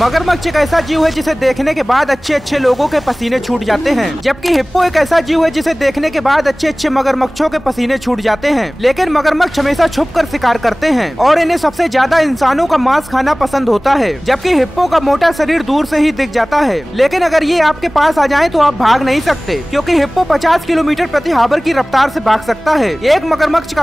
मगरमच्छ एक ऐसा जीव है जिसे देखने के बाद अच्छे अच्छे लोगों के पसीने छूट जाते हैं। जबकि हिप्पो एक ऐसा जीव है जिसे देखने के बाद अच्छे अच्छे मगरमच्छों के पसीने छूट जाते हैं। लेकिन मगरमच्छ हमेशा छुप कर शिकार करते हैं और इन्हें सबसे ज़्यादा इंसानों का मांस खाना पसंद होता है, जबकि हिप्पो का मोटा शरीर दूर से ही दिख जाता है। लेकिन अगर ये आपके पास आ जाए तो आप भाग नहीं सकते, क्योंकि हिप्पो 50 किलोमीटर प्रति हावर की रफ्तार से भाग सकता है। एक मगरमच्छ का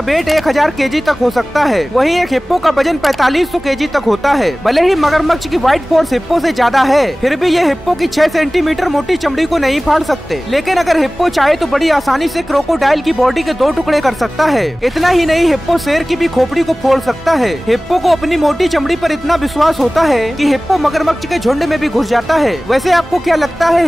वेट 1000 केजी तक हो सकता है। वहीं एक हिप्पो का वज़न 4500 केजी तक होता है। भले ही मगरमच्छ की व्हाइट फोर्स हिप्पो से ज़्यादा है? फिर भी ये हिप्पो की 6 सेंटीमीटर मोटी चमड़ी को नहीं फाड़ सकते। लेकिन अगर हिप्पो चाहे तो बड़ी आसानी से क्रोकोडाइल की बॉडी के दो टुकड़े कर सकता है। इतना ही नहीं, हिप्पो शेर की भी खोपड़ी को फोड़ सकता है। हिप्पो को अपनी मोटी चमड़ी पर इतना विश्वास होता है कि हिप्पो मगरमच्छ के झुंड में भी घुस जाता है। वैसे आपको क्या लगता है,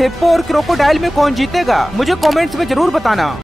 हिप्पो और क्रोकोडाइल में कौन जीतेगा? मुझे कमेंट्स में ज़रूर बताना।